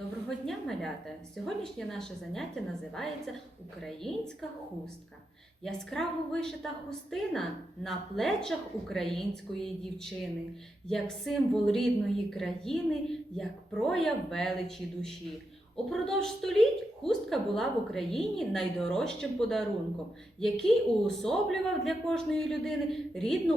Доброго дня, малята! Сьогоднішнє наше заняття називається Українська хустка. Яскраво вишита хустина на плечах української дівчини, як символ рідної країни, як прояв величі душі. Упродовж століть хустка була в Україні найдорожчим подарунком, який уособлював для кожної людини рідну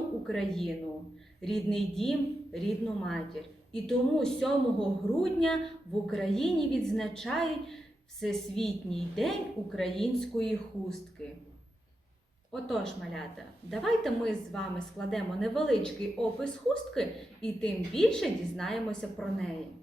Україну, рідний дім, рідну матір. І тому 7 грудня в Україні відзначають Всесвітній день української хустки. Отож, малята, давайте ми з вами складемо невеличкий опис хустки і тим більше дізнаємося про неї.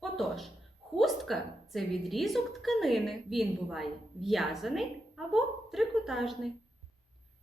Отож, хустка це відрізок тканини. Він буває в'язаний або трикотажний.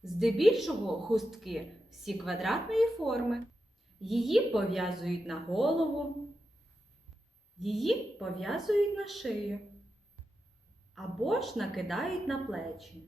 Здебільшого хустки всі квадратної форми. Її пов'язують на голову, її пов'язують на шию або ж накидають на плечі.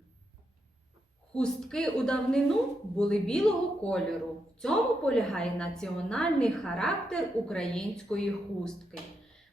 Хустки у давнину були білого кольору. В цьому полягає національний характер української хустки.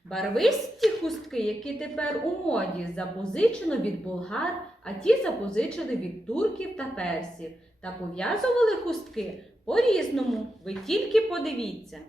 Барвисті хустки, які тепер у моді, запозичено від болгар, а ті запозичили від турків та персів. Та пов'язували хустки по-різному. Ви тільки подивіться.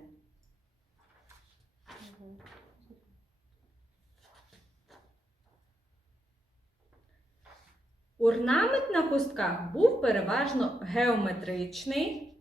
Орнамент на хустках був переважно геометричний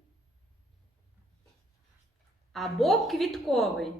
або квітковий.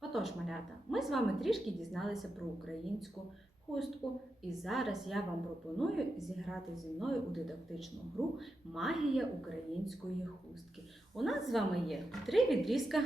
Отож, малята, ми з вами трішки дізналися про українську хустку, і зараз я вам пропоную зіграти зі мною у дидактичну гру Магія української хустки. У нас з вами є три відрізка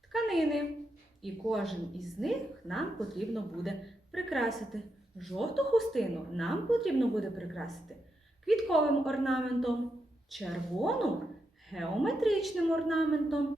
тканини, і кожен із них нам потрібно буде прикрасити. Жовту хустину нам потрібно буде прикрасити квітковим орнаментом, червону геометричним орнаментом,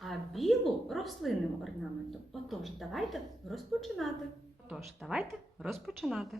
а білу рослинним орнаментом. Отож, давайте розпочинати. Отож, давайте розпочинати.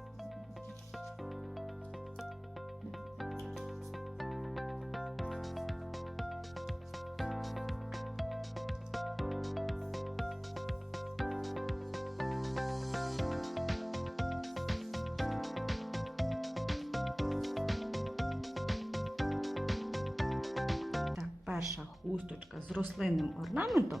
Перша хусточка з рослинним орнаментом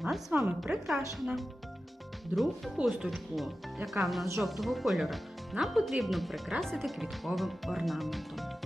у нас з вами прикрашена. Другу хусточку, яка в нас жовтого кольору, нам потрібно прикрасити квітковим орнаментом.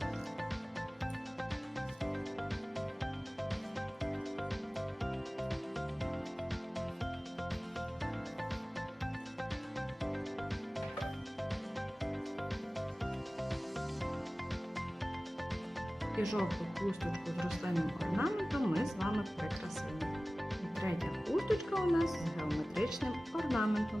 І жовту хусточку з рослинним орнаментом ми з вами прикрасили. І третя хусточка у нас з геометричним орнаментом.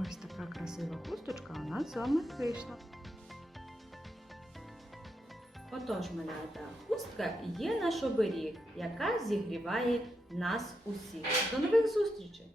Ось така красива хусточка у нас з вами вийшла. Отож, малята, хустка є наш оберіг, яка зігріває нас усіх. До нових зустрічей!